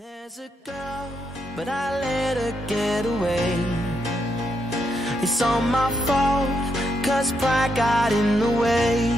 There's a girl, but I let her get away. It's all my fault, cause pride got in the way.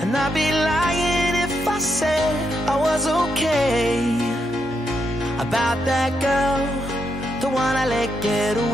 And I'd be lying if I said I was okay. About that girl, the one I let get away.